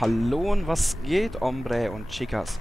Hallo und was geht, Hombre und Chicas?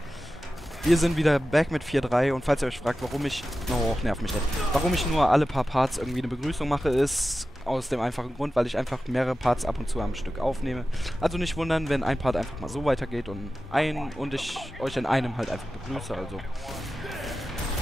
Wir sind wieder back mit 4.3 und falls ihr euch fragt, warum ich... Oh, nerv mich nicht. Warum ich nur alle paar Parts irgendwie eine Begrüßung mache, ist aus dem einfachen Grund, weil ich einfach mehrere Parts ab und zu am Stück aufnehme. Also nicht wundern, wenn ein Part einfach mal so weitergeht und ein und ich euch in einem halt einfach begrüße. Also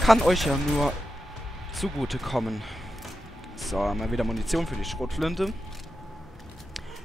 kann euch ja nur zugute kommen. So, mal wieder Munition für die Schrotflinte.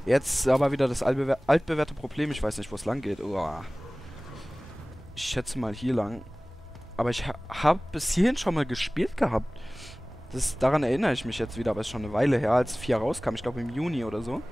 Jetzt aber wieder das altbewährte Problem. Ich weiß nicht, wo es lang geht. Uah. Ich schätze mal hier lang. Aber ich ha habe bis hierhin schon mal gespielt gehabt. Das, daran erinnere ich mich jetzt wieder, aber es ist schon eine Weile her, als 4 rauskam. Ich glaube im Juni oder so.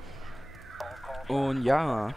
Und ja.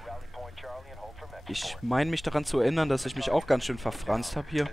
Ich meine mich daran zu erinnern, dass ich mich auch ganz schön verfranst habe hier.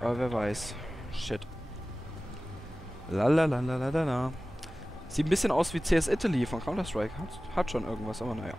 Aber wer weiß. Shit. Lalalala. Sieht ein bisschen aus wie CS Italy von Counter-Strike. Hat, hat schon irgendwas, aber naja.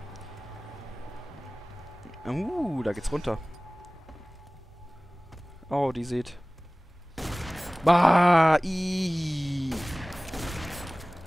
Uh, da geht's runter. Oh, die sieht. Bah, ii.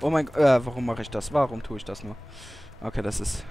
Oh mein Gott, äh, warum mache ich das? Warum tue ich das nur? Okay, das ist...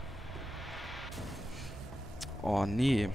Oh, nee.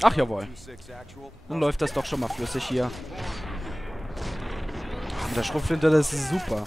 Ach, jawohl. Dann läuft das doch schon mal flüssig hier. Und der Schrotflinte, das ist super.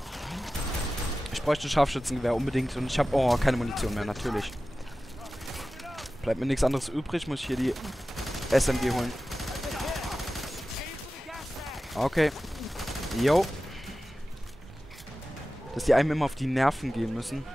Ich bräuchte ein Scharfschützengewehr unbedingt. Und ich habe, oh, keine Munition mehr, natürlich. Bleibt mir nichts anderes übrig. Muss ich hier die SMG holen. Okay. Yo. Dass die einem immer auf die Nerven gehen müssen.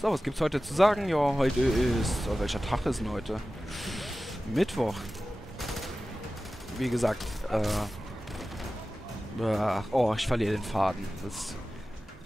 So, was gibt's heute zu sagen? Ja, heute ist... Oh, welcher Tag ist denn heute? Mittwoch. Wie gesagt, äh... Oh, ich verliere den Faden. Das,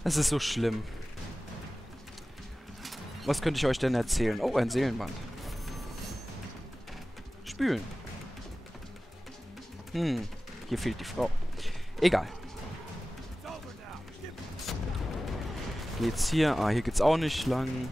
das ist so schlimm. Was könnte ich euch denn erzählen? Oh, ein Seelenband. Spülen. Hm, hier fehlt die Frau. Egal. Geht's hier? Ah, hier geht's auch nicht lang.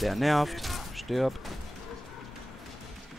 Der nervt. Stirb.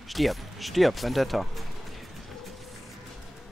Stirb. Stirb, Vendetta.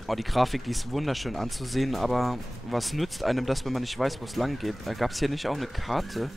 Oh, die Grafik, die ist wunderschön anzusehen, aber was nützt einem das, wenn man nicht weiß, wo es lang geht? Gab es hier nicht auch eine Karte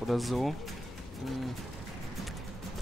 oder so? Hm.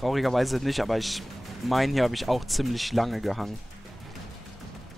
Traurigerweise nicht, aber ich meine, hier habe ich auch ziemlich lange gehangen.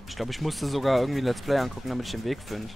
Ich glaube, ich musste sogar irgendwie Let's Play angucken, damit ich den Weg finde.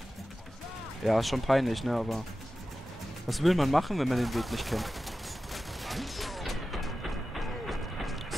Ja, ist schon peinlich, ne, aber... Was will man machen, wenn man den Weg nicht kennt?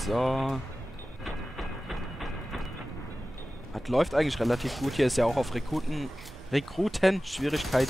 So... Das läuft eigentlich relativ gut. Hier ist ja auch auf Rekruten, Rekruten Schwierigkeit.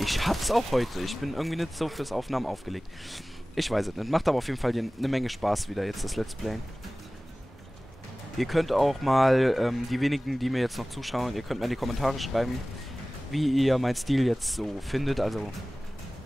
Ich hab's auch heute. Ich bin irgendwie nicht so fürs Aufnahmen aufgelegt. Ich weiß es nicht. Macht aber auf jeden Fall eine Menge Spaß wieder jetzt das Let's Play. Ihr könnt auch mal, ähm, die wenigen, die mir jetzt noch zuschauen, ihr könnt mir in die Kommentare schreiben, wie ihr meinen Stil jetzt so findet. Also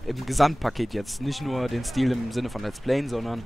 im Gesamtpaket jetzt. Nicht nur den Stil im Sinne von Let's Playen, sondern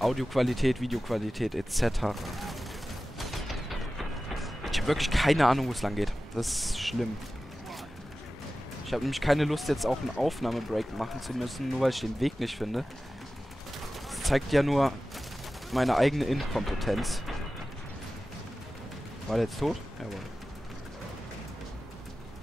Audioqualität, Videoqualität etc wirklich keine Ahnung, wo es lang geht. Das ist schlimm. Ich habe nämlich keine Lust, jetzt auch einen Aufnahmebreak machen zu müssen, nur weil ich den Weg nicht finde. Das zeigt ja nur meine eigene Inkompetenz. War der jetzt tot? Jawohl.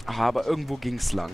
Aha, aber irgendwo ging es lang.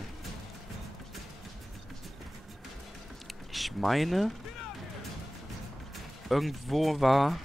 Ich meine... Irgendwo war...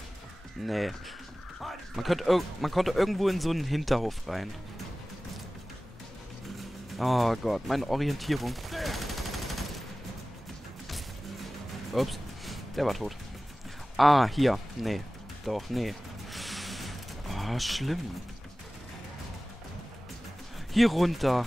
Nee. Man, könnte, man konnte irgendwo in so einen Hinterhof rein. Oh Gott, meine Orientierung. Ups. Der war tot. Ah, hier. Nee. Doch, nee. Oh, schlimm. Hier runter.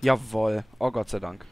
Jawoll. Oh Gott sei Dank.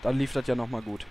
Dann lief das ja nochmal gut.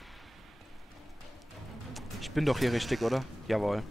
Ich bin doch hier richtig, oder? Jawohl.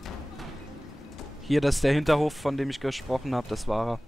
Hier, das ist der Hinterhof, von dem ich gesprochen habe. Das war er.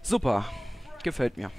Super. Gefällt mir.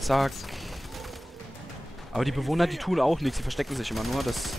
Zack. Aber die Bewohner, die tun auch nichts. Die verstecken sich immer nur. Das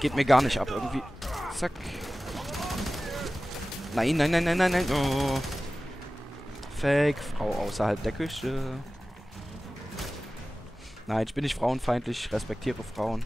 geht mir gar nicht ab. Irgendwie. Zack. Nein, nein, nein, nein, nein, nein. Oh. Fake. Frau außerhalb der Küche. Nein, ich bin nicht frauenfeindlich. Ich respektiere Frauen.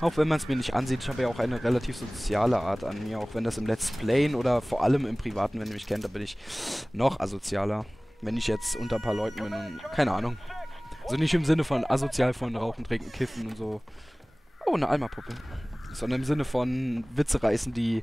Auch wenn man es mir nicht ansieht, ich habe ja auch eine relativ soziale Art an mir, auch wenn das im Let's Playen oder vor allem im Privaten, wenn ihr mich kennt, da bin ich noch asozialer. Wenn ich jetzt unter ein paar Leuten bin und keine Ahnung. Also nicht im Sinne von asozial von Rauchen, Trinken, Kiffen und so. Oh, eine Alma-Puppe. Sondern im Sinne von Witze reißen, die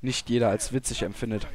nicht jeder als witzig empfindet.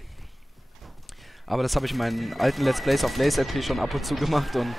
Aber das habe ich in meinen alten Let's Plays auf LaserP schon ab und zu gemacht und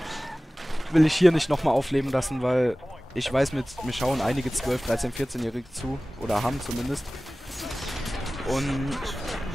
will ich hier nicht nochmal aufleben lassen, weil ich weiß, mit, mir schauen einige 12, 13, 14-Jährige zu. Oder haben zumindest. Und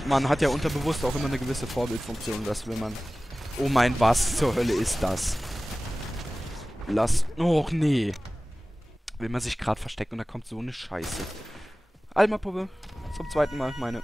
man hat ja unterbewusst auch immer eine gewisse Vorbildfunktion, dass wenn man... Oh mein, was zur Hölle ist das? Lass... Och, nee. Will man sich gerade verstecken und da kommt so eine Scheiße. Alma-Puppe. Zum zweiten Mal meine.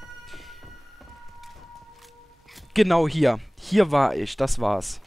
Genau hier. Hier war ich. Das war's.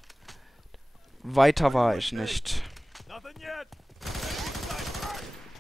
Weiter war ich nicht.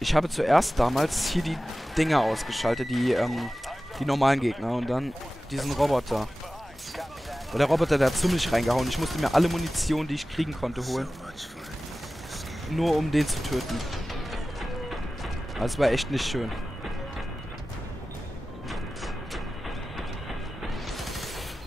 Ich habe zuerst damals hier die Dinger ausgeschaltet, die, ähm, die normalen Gegner und dann diesen Roboter. Und der Roboter, der hat ziemlich reingehauen. Ich musste mir alle Munition, die ich kriegen konnte, holen. Nur um den zu töten. Das war echt nicht schön.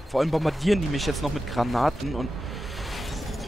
Vor allem bombardieren die mich jetzt noch mit Granaten und...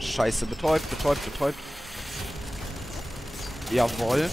Scheiße, betäubt, betäubt, betäubt. Jawohl.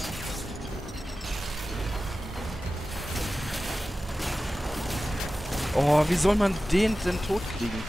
Oh, wie soll man den denn tot kriegen?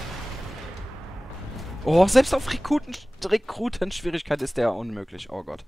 Oh, selbst auf Rekruten Rekrutenschwierigkeit ist der unmöglich. Oh Gott.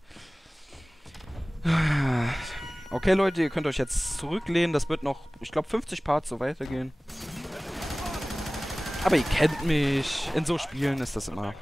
Okay, Leute, ihr könnt euch jetzt zurücklehnen. Das wird noch, ich glaube, 50 Parts so weitergehen. Aber ihr kennt mich. In so Spielen ist das immer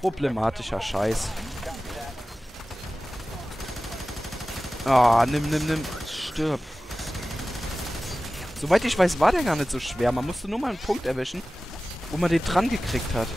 problematischer Scheiß. Ah, oh, nimm, nimm, nimm. Stirb. Soweit ich weiß, war der gar nicht so schwer. Man musste nur mal einen Punkt erwischen, wo man den dran gekriegt hat.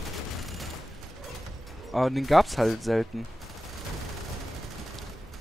Aber den gab's halt selten.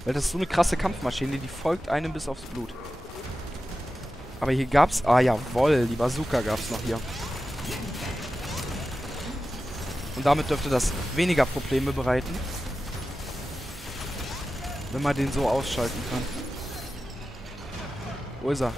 Weil das ist so eine krasse Kampfmaschine, die folgt einem bis aufs Blut. Aber hier gab's... Ah, jawoll, die Bazooka gab's noch hier. Und damit dürfte das weniger Probleme bereiten. Wenn man den so ausschalten kann. Wo ist er?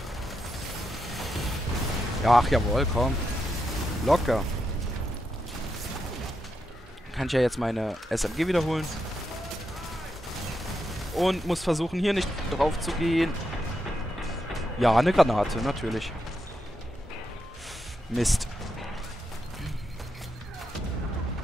Ja, ach jawohl, komm. Locker. Kann ich ja jetzt meine SMG wiederholen. Und muss versuchen, hier nicht drauf zu gehen. Ja, eine Granate, natürlich. Mist.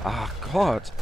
Ach Gott.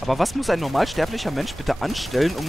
Aber was muss ein normalsterblicher Mensch bitte anstellen, um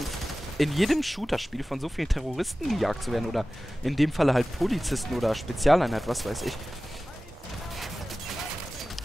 in jedem Shooter-Spiel von so vielen Terroristen gejagt zu werden. Oder in dem Falle halt Polizisten oder Spezialeinheit, was weiß ich.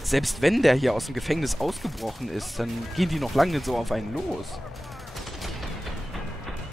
Selbst wenn der hier aus dem Gefängnis ausgebrochen ist, dann gehen die noch lange so auf einen los.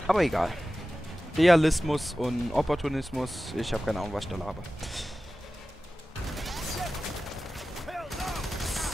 Aber egal. Realismus und Opportunismus, ich habe keine Ahnung, was ich da laber.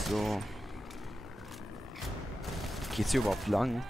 So. Geht's hier überhaupt lang?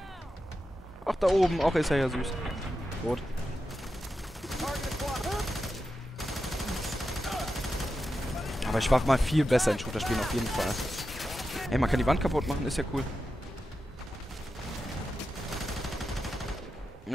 Ach, da oben. Ach, ist er ja süß. Tot. Aber ich war mal viel besser in Shooter-Spielen auf jeden Fall. Ey, man kann die Wand kaputt machen. Ist ja cool.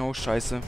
Oh, scheiße.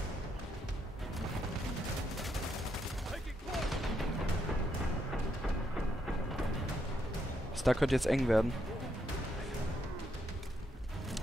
Das da könnte jetzt eng werden.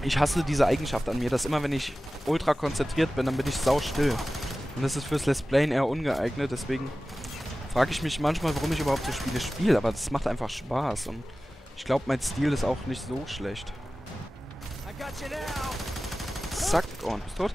Ich hasse diese Eigenschaft an mir, dass immer wenn ich ultra konzentriert bin, dann bin ich sau still. Und das ist fürs Let's Playen eher ungeeignet, deswegen frage ich mich manchmal, warum ich überhaupt so Spiele spiele. Aber das macht einfach Spaß und ich glaube, mein Stil ist auch nicht so schlecht. Zack, und bist tot.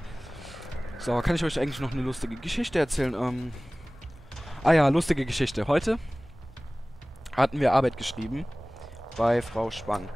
So, kann ich euch eigentlich noch eine lustige Geschichte erzählen? Ähm ah ja, lustige Geschichte. Heute hatten wir Arbeit geschrieben bei Frau Schwang.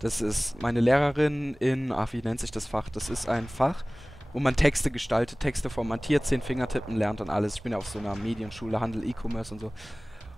Das ist meine Lehrerin in, ach, wie nennt sich das Fach? Das ist ein Fach, wo man Texte gestaltet, Texte formatiert, zehn Fingertippen lernt und alles. Ich bin ja auf so einer Medienschule, Handel, E-Commerce und so.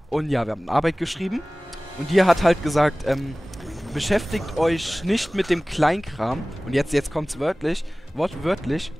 Und ja, wir haben Arbeit geschrieben. Und die hat halt gesagt, ähm, beschäftigt euch nicht mit dem Kleinkram. Und jetzt, jetzt kommt's wörtlich, wortwörtlich.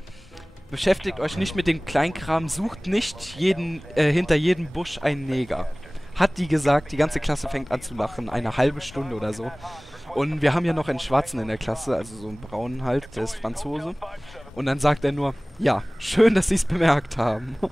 Beschäftigt euch nicht mit dem Kleinkram, sucht nicht jeden, äh, hinter jedem Busch einen Neger. hat die gesagt, die ganze Klasse fängt an zu lachen, eine halbe Stunde oder so. Und wir haben ja noch einen Schwarzen in der Klasse, also so einen Braunen halt, der ist Franzose. Und dann sagt er nur, ja, schön, dass Sie es bemerkt haben.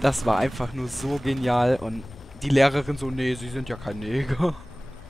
Das war einfach nur so genial und die Lehrerin so, nee, Sie sind ja kein Neger.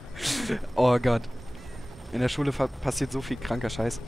oh Gott. In der Schule passiert so viel kranker Scheiß.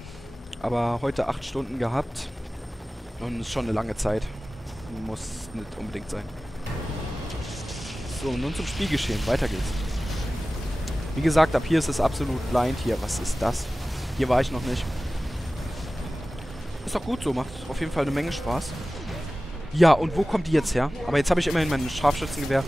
Aber heute acht Stunden gehabt und ist schon eine lange Zeit. Muss nicht unbedingt sein. So, nun zum Spielgeschehen. Weiter geht's. Wie gesagt, ab hier ist es absolut blind. Hier, was ist das? Hier war ich noch nicht. Ist doch gut so, macht auf jeden Fall eine Menge Spaß. Ja, und wo kommt die jetzt her? Aber jetzt habe ich immerhin mein Scharfschützengewehr.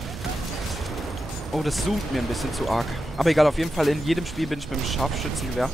Oh, das zoomt mir ein bisschen zu arg. Aber egal, auf jeden Fall in jedem Spiel bin ich mit dem Scharfschützengewehr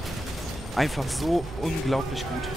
einfach so unglaublich gut.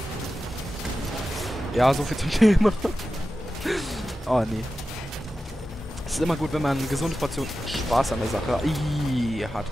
Ja, so viel zum Thema. oh, nee. Es ist immer gut, wenn man eine gesunde Portion Spaß an der Sache hat.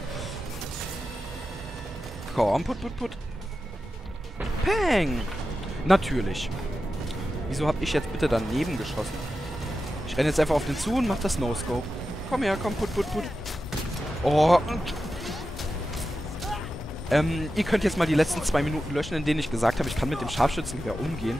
Komm, put, put, put. Peng! Natürlich. Wieso habe ich jetzt bitte daneben geschossen? Ich renne jetzt einfach auf den zu und mach das No-Scope. Komm her, komm, put, put, put. Oh. Ähm, ihr könnt jetzt mal die letzten zwei Minuten löschen, in denen ich gesagt habe, ich kann mit dem Scharfschützengewehr umgehen.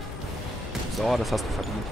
So, das hast du verdient.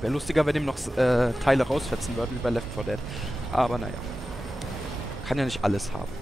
Wäre lustiger, wenn ihm noch äh, Teile rausfetzen würden, wie bei Left 4 Dead. Aber naja. Kann ja nicht alles haben.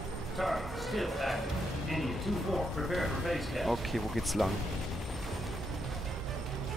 Okay, wo geht's lang?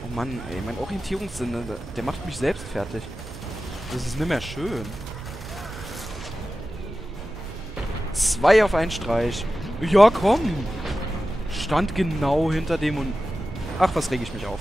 Oh Mann, ey, mein Orientierungssinn, der macht mich selbst fertig. Das ist nicht mehr schön. Zwei auf einen Streich. Ja, komm. Stand genau hinter dem und... Ach, was reg ich mich auf.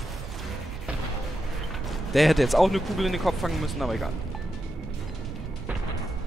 Der hätte jetzt auch eine Kugel in den Kopf fangen müssen, aber egal.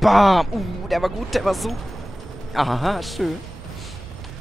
Bam! Uh, der war gut, der war so... Aha, schön.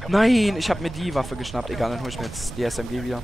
Nein, ich habe mir die Waffe geschnappt. Egal, dann hole ich mir jetzt die SMG wieder.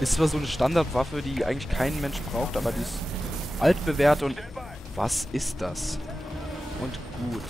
Ist zwar so eine Standardwaffe, die eigentlich kein Mensch braucht, aber die ist altbewährt und... Was ist das? Und gut.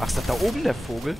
Ach, ist das da oben der Vogel?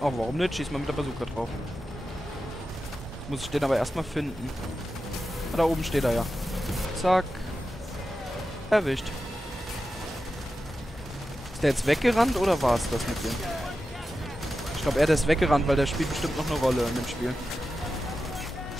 Ach, warum nicht? Schieß mal mit der Bazooka drauf. Muss ich den aber erstmal finden. Ah, da oben steht er ja. Zack. Erwischt. Ist der jetzt weggerannt oder war es das mit dem? Ich glaube, er ist weggerannt, weil der spielt bestimmt noch eine Rolle in dem Spiel.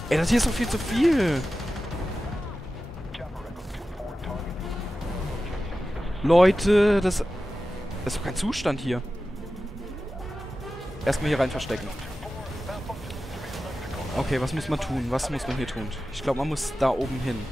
Ey, das hier ist doch viel zu viel. Leute, das, das ist doch kein Zustand hier. Erstmal hier rein verstecken. Okay, was muss man tun? Was muss man hier tun? Ich glaube, man muss da oben hin.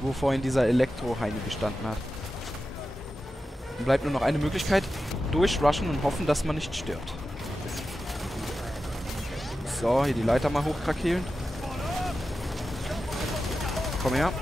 Wo vorhin dieser Elektro-Heini gestanden hat. Dann bleibt nur noch eine Möglichkeit. Durchrushen und hoffen, dass man nicht stirbt. So, hier die Leiter mal hochkrakehlen. Komm her.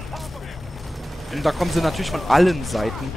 Und da kommen sie natürlich von allen Seiten.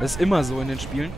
Das ist immer so in den Spielen.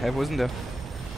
Hä, wo ist denn der?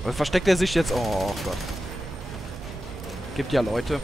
Was versteckt er sich jetzt? Oh Gott. Gibt ja Leute.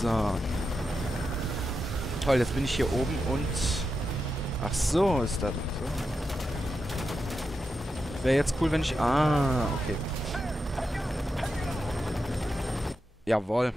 So. Toll, jetzt bin ich hier oben und... Ach so, ist das so. Wäre jetzt cool, wenn ich... Ah, okay. Jawohl.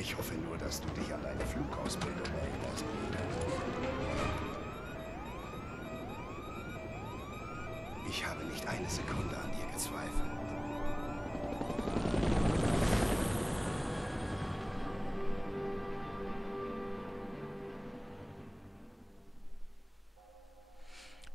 Ich hoffe nur, dass du dich an deine Flugausbildung erinnerst. Ich habe nicht eine Sekunde an dir gezweifelt.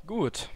Gut.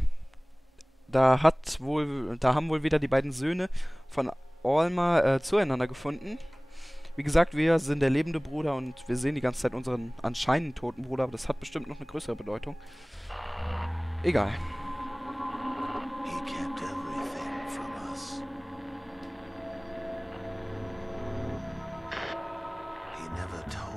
Da hat wohl, da haben wohl wieder die beiden Söhne von Alma äh, zueinander gefunden. Wie gesagt, wir sind der lebende Bruder und wir sehen die ganze Zeit unseren anscheinend toten Bruder, aber das hat bestimmt noch eine größere Bedeutung. Egal.